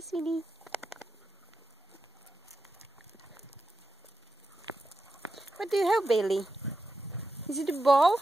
Hi, sweetie. What do you have, Bailey? Is it a ball?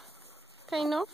Kind of?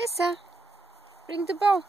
Tessa, bring the ball.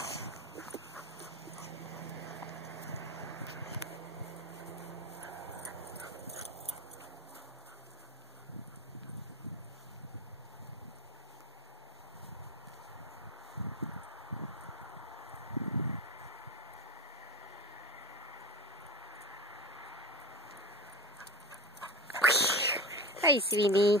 Hi, sweetie.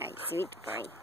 Hi, sweet boy.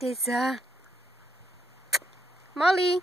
Hi, Tessa. Uh, Molly.